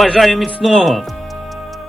Бажаю міцного.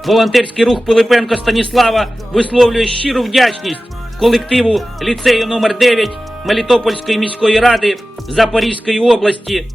Волонтерський рух Пилипенко Станіслава висловлює щиру вдячність колективу ліцею номер 9 Мелітопольської міської ради Запорізької області,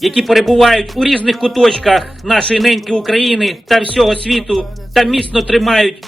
які перебувають у різних куточках нашої неньки України та всього світу та міцно тримають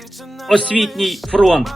освітній фронт.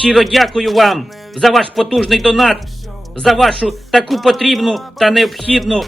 Щиро дякую вам за ваш потужний донат, за вашу таку потрібну та необхідну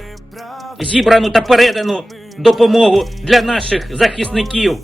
зібрану та передану допомогу для наших захисників.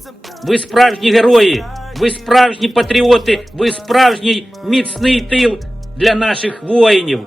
Ви справжні герої, ви справжні патріоти, ви справжній міцний тил для наших воїнів.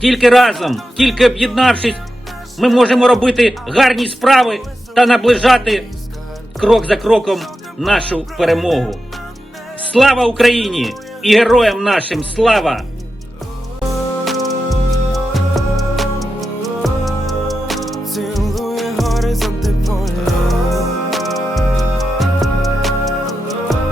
Тільки разом, тільки об'єднавшись, ми можемо робити гарні справи та наближати крок за кроком нашу перемогу. Слава Україні і героям нашим слава!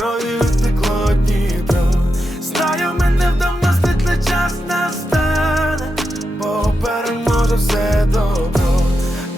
Крові витекло Дніпро Знаю, мене вдома світлий час настане. Бо переможе все добро.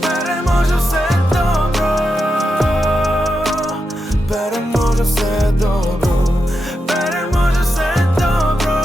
Переможе все добро. Переможе все добро, переможе все добро.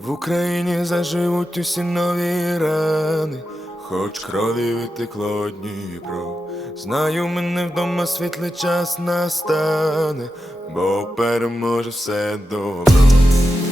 В Україні заживуть усі нові рани, хоч крові витекло Дніпро. Знаю, мене вдома світлий час настане, бо переможе все добро.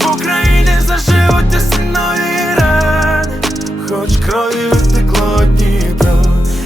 В Україні заживуть усі нові рани, хоч крові витекло Дніпро.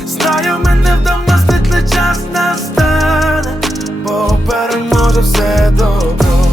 Знаю, мене вдома світлий час настане, бо переможе все добро.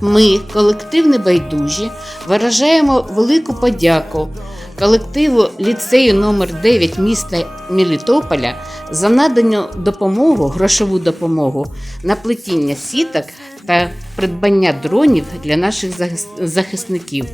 Ми, колектив Небайдужі, виражаємо велику подяку колективу ліцею номер 9 міста Мелітополя за надану допомогу, грошову допомогу на плетіння сіток та придбання дронів для наших захисників.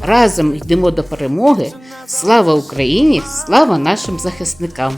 Разом йдемо до перемоги. Слава Україні! Слава нашим захисникам!